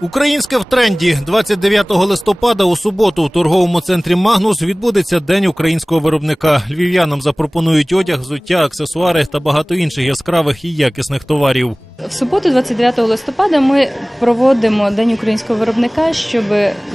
Українське в тренді 29 листопада у суботу у торговому центрі Магнус відбудеться день українського виробника. Львів'янам запропонують одяг, взуття, аксесуари та багато інших яскравих і якісних товарів. В суботу, 29 листопада, ми проводимо День українського виробника, щоб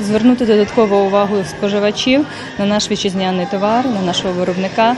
звернути додаткову увагу споживачів на наш вітчизняний товар, на нашого виробника.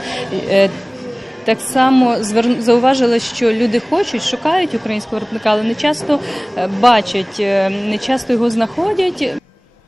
Так само зауважили, що люди хочуть, шукають українського виробника, але не часто е, бачать, е, не часто його знаходять.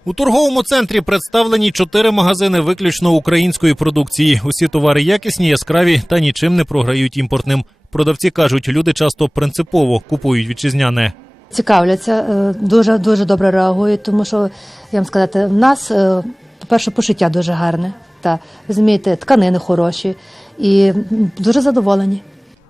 У торговому центрі представлені чотири магазини виключно української продукції. Усі товари якісні, яскраві та нічим не програють імпортним. Продавці кажуть, люди часто принципово купують вітчизняне. цікавляться, е, дуже дуже добре реагують, тому що я вам сказати, в нас, е, по-перше, пошиття дуже гарне. Та розумієте, тканини хороші і дуже задоволені.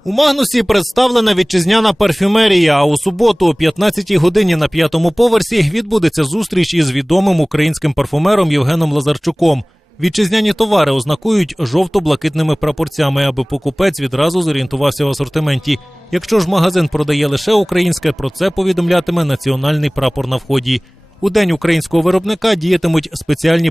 У Магнусі представлена вітчизняна парфюмерія. А у суботу о 15-й годині на п'ятому поверсі відбудеться зустріч із відомим українським парфумером Євгеном Лазарчуком. Вітчизняні товари ознакують жовто-блакитними прапорцями, аби покупець відразу зорієнтувався в асортименті. Якщо ж магазин продає лише українське, про це повідомлятиме національний прапор на вході. У день українського виробника діятимуть спеціальні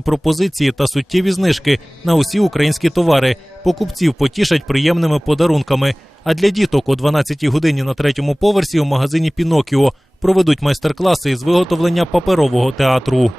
пропозиції та суттєві знижки на усі українські товари. Покупців потішать приємними подарунками. А для діток о 12 годині на третьому поверсі у магазині Пінокіо проведуть майстер-класи із виготовлення паперового театру.